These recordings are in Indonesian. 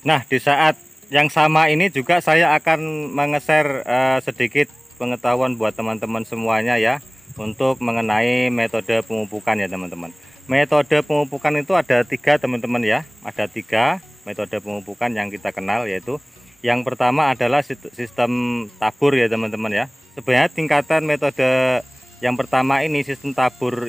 Nah, di saat yang sama ini juga saya akan mengeser uh, sedikit pengetahuan buat teman-teman semuanya ya untuk mengenai metode pemupukan ya teman-teman. Metode pemupukan itu ada tiga teman-teman ya, ada tiga metode pemupukan yang kita kenal yaitu yang pertama adalah sistem tabur ya teman-teman ya. Sebenarnya tingkatan metode yang pertama ini sistem tabur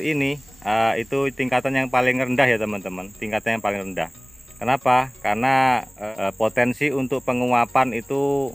ini uh, itu tingkatan yang paling rendah ya teman-teman, tingkatan yang paling rendah. Kenapa? Karena uh, potensi untuk penguapan itu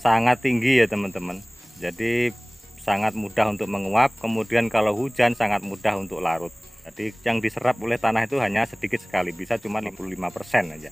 sangat tinggi ya teman-teman. Jadi sangat mudah untuk menguap. Kemudian kalau hujan sangat mudah untuk larut. Jadi yang diserap oleh tanah itu hanya sedikit sekali, bisa cuma 55% aja.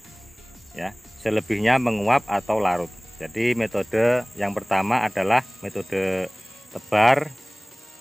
Ya, selebihnya menguap atau larut. Jadi metode yang pertama adalah metode tebar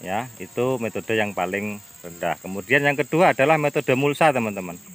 ya, itu metode yang paling rendah. Kemudian yang kedua adalah metode mulsa, teman-teman.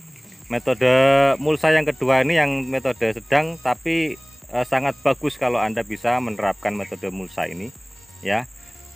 Metode mulsa yang kedua ini yang metode sedang tapi eh, sangat bagus kalau Anda bisa menerapkan metode mulsa ini ya.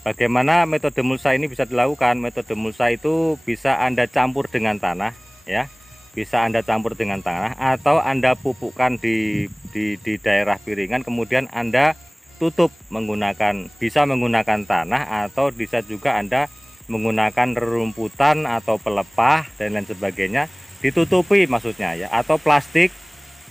Bagaimana metode mulsa ini bisa dilakukan? Metode mulsa itu bisa Anda campur dengan tanah ya. Bisa Anda campur dengan tanah atau Anda pupukkan di di, di daerah piringan kemudian Anda tutup menggunakan bisa menggunakan tanah atau bisa juga Anda menggunakan rerumputan atau pelepah dan lain sebagainya ditutupi maksudnya ya atau plastik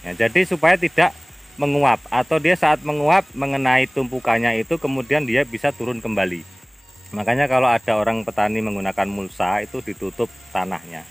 ya, jadi supaya tidak menguap atau dia saat menguap mengenai tumpukannya itu kemudian dia bisa turun kembali. Makanya kalau ada orang petani menggunakan mulsa itu ditutup tanahnya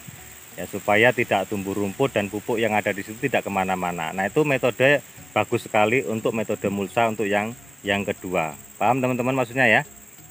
ya supaya tidak tumbuh rumput dan pupuk yang ada di situ tidak ke mana-mana. Nah itu metode bagus sekali untuk metode mulsa untuk yang yang kedua. Paham teman-teman maksudnya ya?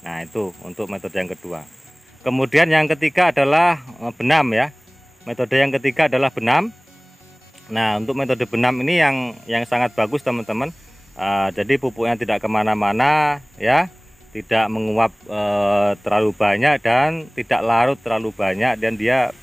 Nah itu untuk metode yang kedua. Kemudian yang ketiga adalah eh, benam ya. Metode yang ketiga adalah benam. Nah untuk metode benam ini yang yang sangat bagus teman-teman. Uh, jadi pupuknya tidak ke mana-mana ya, tidak menguap uh, terlalu banyak dan tidak larut terlalu banyak dan dia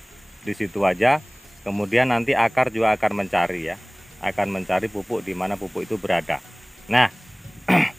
di situ aja. Kemudian nanti akar juga akan mencari ya, akan mencari pupuk di mana pupuk itu berada. Nah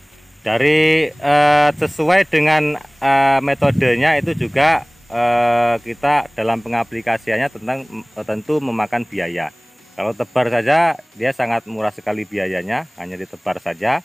dari uh, sesuai dengan uh, metodenya itu juga uh, kita dalam pengaplikasiannya tentang tentu memakan biaya. Kalau tebar saja dia sangat murah sekali biayanya, hanya ditebar saja.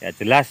Ya jelas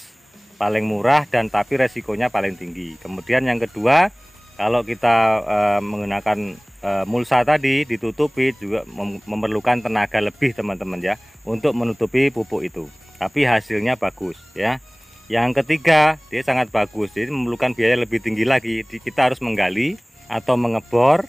paling murah dan tapi resikonya paling tinggi. Kemudian yang kedua, kalau kita e, menggunakan e, mulsa tadi ditutupi juga mem memerlukan tenaga lebih teman-teman ya untuk menutupi pupuk itu. Tapi hasilnya bagus ya. Yang ketiga, dia sangat bagus. Jadi memerlukan biaya lebih tinggi lagi. Kita harus menggali atau mengebor.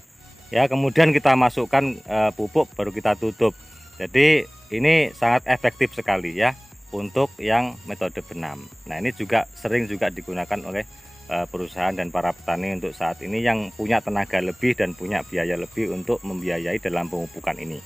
Ya kemudian kita masukkan e, pupuk baru kita tutup. Jadi ini sangat efektif sekali ya untuk yang metode benam. Nah ini juga sering juga digunakan oleh e, perusahaan dan para petani untuk saat ini yang punya tenaga lebih dan punya biaya lebih untuk membiayai dalam pemupukan ini.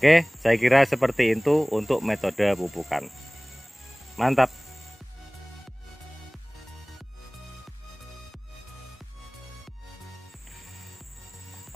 Oke saya kira seperti itu untuk metode pupukan mantap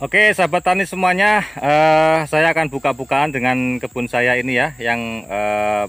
Oke sahabat tani semuanya uh, saya akan buka-bukaan dengan kebun saya ini ya yang uh,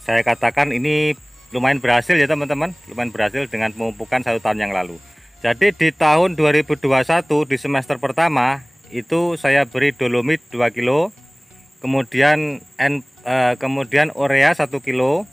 saya katakan ini lumayan berhasil ya teman-teman. Lumayan berhasil dengan pemupukan satu tahun yang lalu. Jadi di tahun 2021 di semester pertama itu saya beri dolomit 2 kilo kemudian N, uh, kemudian urea 1 kilo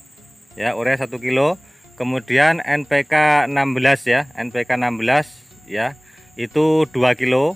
ya urea 1 kilo kemudian NPK 16 ya NPK 16 ya itu 2 kilo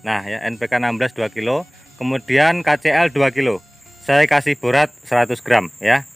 Nah ya NPK 16 2 kilo kemudian KCL 2 kilo. Saya kasih borat 100 gram ya.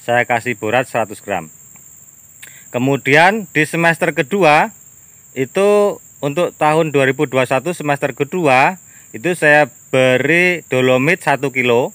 Saya kasih borat 100 gram. Kemudian di semester kedua itu untuk tahun 2021 semester kedua itu saya beri dolomit 1 kilo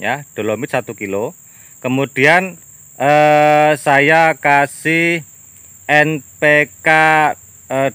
ya dolomit 1 kilo. Kemudian eh, saya kasih NPK eh,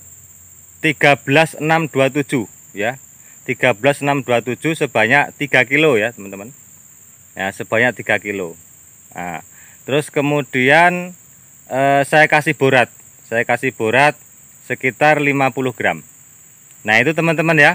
13627 ya. 13627 sebanyak 3 kilo ya teman-teman. Ya sebanyak 3 kilo. Nah, terus kemudian eh, saya kasih borat. Saya kasih borat sekitar 50 gram. Nah itu teman-teman ya.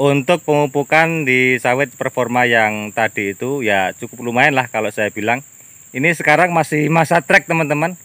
Untuk pemupukan di sawit performa yang tadi itu ya cukup lumayan lah kalau saya bilang. Ini sekarang masih masa trek teman-teman.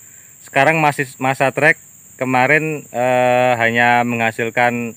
Sekarang masih masa trek. Kemarin eh, hanya menghasilkan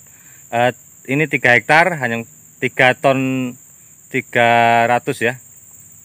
eh, ini 3 hektar hanya 3 ton 300 ya.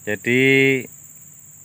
Jadi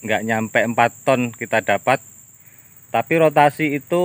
nggak nyampe 4 ton kita dapat. Tapi rotasi itu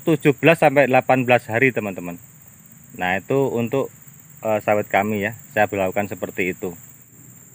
17 sampai 18 hari teman-teman. Nah itu untuk uh, sawit kami ya. Saya berlakukan seperti itu.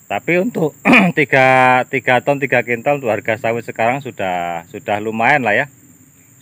Tapi untuk 3 3 ton 3 kintal untuk harga sawit sekarang sudah sudah lumayan lah ya.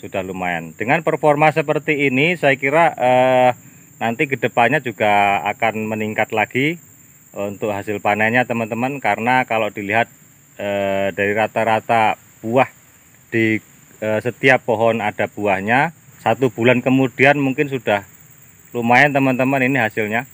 Sudah lumayan. Dengan performa seperti ini saya kira uh, nanti ke depannya juga akan meningkat lagi untuk hasil panennya teman-teman. Karena kalau dilihat eh, dari rata-rata buah di eh, setiap pohon ada buahnya satu bulan kemudian mungkin sudah lumayan teman-teman ini hasilnya.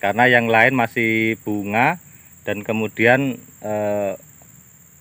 Karena yang lain masih bunga dan kemudian eh,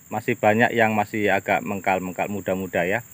masih banyak yang masih agak mengkal-mengkal muda-muda ya.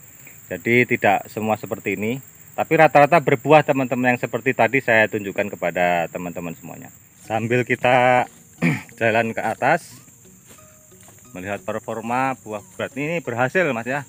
Jadi tidak semua seperti ini tapi rata-rata berbuah teman-teman yang seperti tadi saya tunjukkan kepada teman-teman semuanya. Sambil kita jalan ke atas melihat performa buah berat. Ini berhasil mas ya.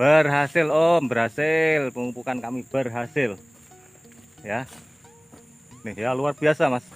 Berhasil om berhasil. Pengupukan kami berhasil. Ya. Nih ya luar biasa mas.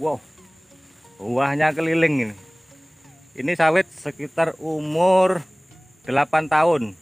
Wow. Buahnya keliling ini. Ini sawit sekitar umur 8 tahun.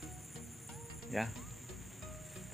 Ya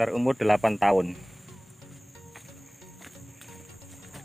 sekitar umur 8 tahun.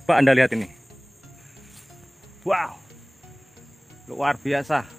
Coba anda lihat ini. Wow. Luar biasa.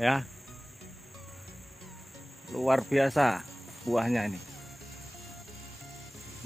Ya. Luar biasa buahnya ini.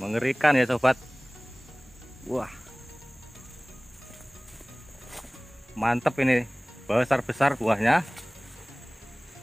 Mengerikan ya sobat. Wah. Mantap ini. Besar-besar buahnya.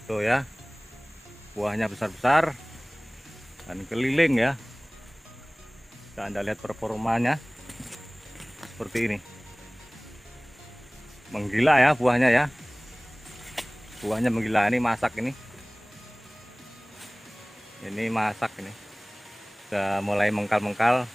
Tuh ya. Buahnya besar-besar dan keliling ya. Bisa anda lihat performanya seperti ini. Menggila ya buahnya ya. Buahnya menggila. Ini masak ini. Ini masak ini. Sudah mulai mengkal-mengkal.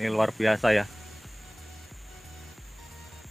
Ini luar biasa ya.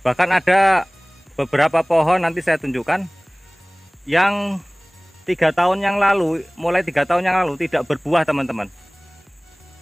Bahkan ada beberapa pohon nanti saya tunjukkan yang tiga tahun yang lalu mulai tiga tahun yang lalu tidak berbuah teman-teman.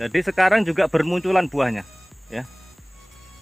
Jadi sekarang juga bermunculan buahnya ya.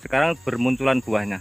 Sekarang bermunculan buahnya.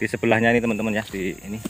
Di sebelahnya ini teman-teman ya di ini.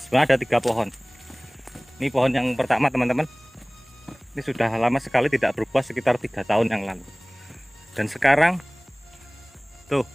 Sebenarnya ada tiga pohon. Ini pohon yang pertama teman-teman. Ini sudah lama sekali tidak berbuah sekitar tiga tahun yang lalu. Dan sekarang tuh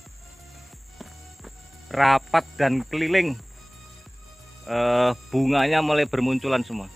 rapat dan keliling eh, bunganya mulai bermunculan semua.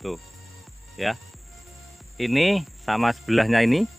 Tuh ya. Ini sama sebelahnya ini.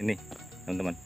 Ini teman-teman.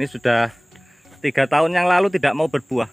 Ini sudah tiga tahun yang lalu tidak mau berbuah.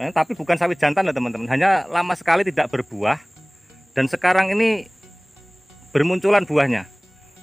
Eh, tapi bukan sawit jantan ya teman-teman. Hanya lama sekali tidak berbuah. Dan sekarang ini bermunculan buahnya.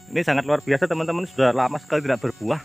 Ini sangat luar biasa teman-teman. Sudah lama sekali tidak berbuah.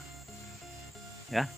Ya.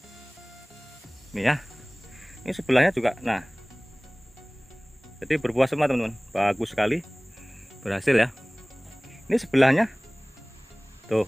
Ini ya ini sebelahnya juga nah. Jadi berbuah semua teman-teman. Bagus sekali. Berhasil ya. Ini sebelahnya. Tuh.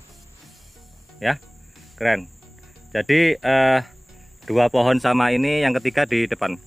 Ya. Keren. Jadi eh, dua pohon sama ini yang ketiga di depan.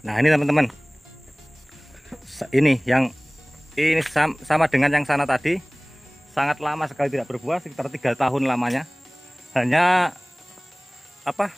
Nah ini teman-teman. Ini yang ini sama dengan yang sana tadi. Sangat lama sekali tidak berbuah sekitar tiga tahun lamanya. Hanya apa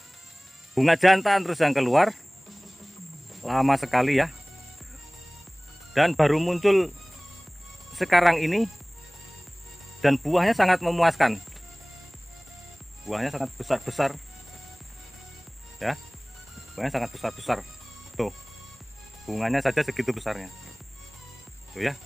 bunga jantan terus yang keluar. Lama sekali ya. Dan baru muncul sekarang ini. Dan buahnya sangat memuaskan. Buahnya sangat besar-besar. Ya. Buahnya sangat besar-besar. Tuh. Bunganya saja segitu besarnya. Tuh ya.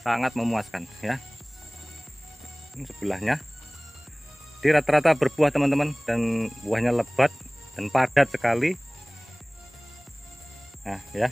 Sangat memuaskan ya. Ini sebelahnya di rata-rata berbuah teman-teman dan buahnya lebat dan padat sekali nah ya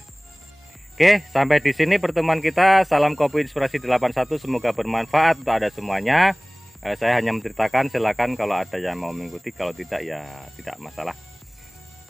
Oke, sampai di sini pertemuan kita. Salam kopi inspirasi 81. Semoga bermanfaat untuk ada semuanya. Eh, saya hanya menceritakan, silakan kalau ada yang mau mengikuti, kalau tidak ya tidak masalah.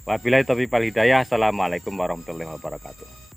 Wabillahi taufiq wal hidayah. Assalamualaikum warahmatullahi wabarakatuh.